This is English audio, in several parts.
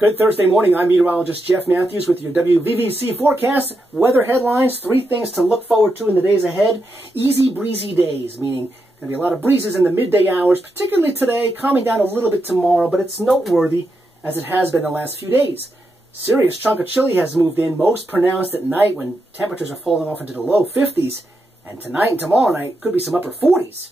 Good Thursday morning. I'm meteorologist Jeff Matthews with your WVVC forecast. Weather headlines, three things to look forward to in the days ahead. Easy breezy days, meaning going to be a lot of breezes in the midday hours, particularly today, calming down a little bit tomorrow, but it's noteworthy as it has been the last few days. Serious chunk of chilly has moved in, most pronounced at night when temperatures are falling off into the low 50s, and tonight and tomorrow night could be some upper 40s.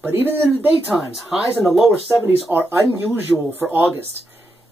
But even in the daytimes, highs in the lower 70s are unusual for August.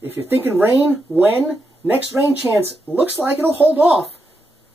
If you're thinking rain, when? Next rain chance looks like it'll hold off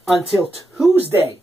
until Tuesday.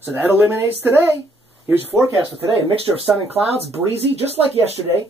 So that eliminates today. Here's your forecast for today. A mixture of sun and clouds, breezy, just like yesterday,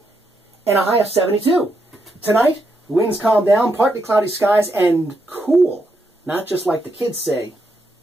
and a high of 72. Tonight, winds calm down, partly cloudy skies, and cool. Not just like the kids say,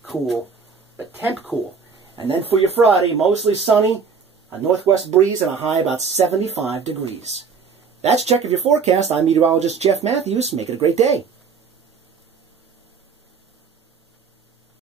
cool, but temp cool. And then for your Friday, mostly sunny, a northwest breeze, and a high about 75 degrees. That's Check of Your Forecast. I'm meteorologist Jeff Matthews. Make it a great day.